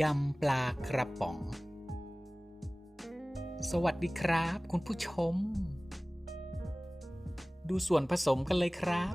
ยำปลากระป๋อง สวัสดีครับ คุณผู้ชม ดูส่วนผสมกันเลยครับ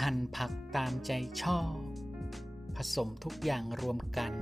หั่นผักตามใจชอบ ผสมทุกอย่างรวมกัน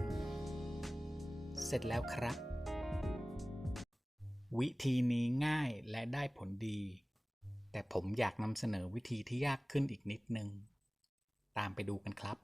เสร็จแล้วครับ วิธีนี้ง่ายและได้ผลดี แต่ผมอยากนำเสนอวิธีที่ยากขึ้นอีกนิดนึง ตามไปดูกันครับ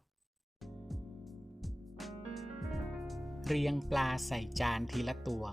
เรียงปลาใส่จานทีละตัว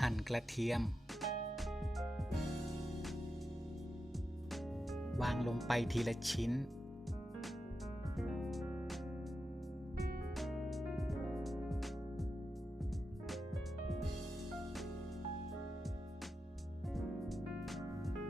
หั่นกระเทียม วางลงไปทีละชิ้น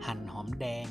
หั่นหอมแดง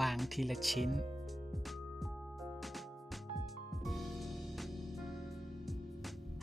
วางทีละชิ้น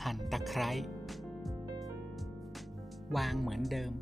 หั่นตะไคร้วางเหมือนเดิม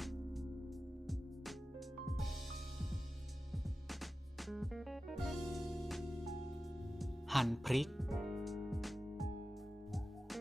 หั่นพริก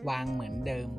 วางเหมือนเดิม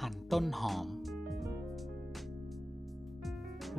หั่นต้นหอม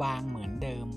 วางเหมือนเดิม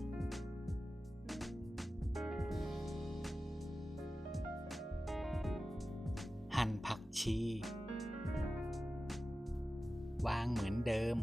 หั่นผักชี วางเหมือนเดิม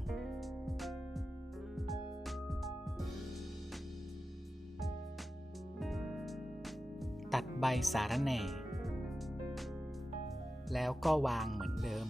ตัดใบสาระแหน่ แล้วก็วางเหมือนเดิม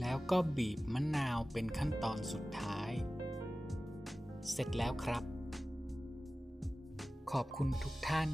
แล้วก็บีบมะนาวเป็นขั้นตอนสุดท้าย เสร็จแล้วครับ ขอบคุณทุกท่าน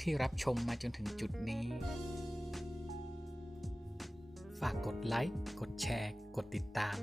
ที่รับชมมาจนถึงจุดนี้ ฝากกดไลค์ กดแชร์ กดติดตาม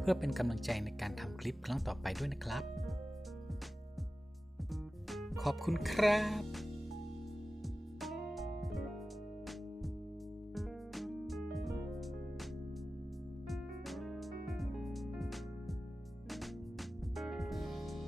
เพื่อเป็นกำลังใจในการทำคลิปครั้งต่อไปด้วยนะครับ ขอบคุณครับ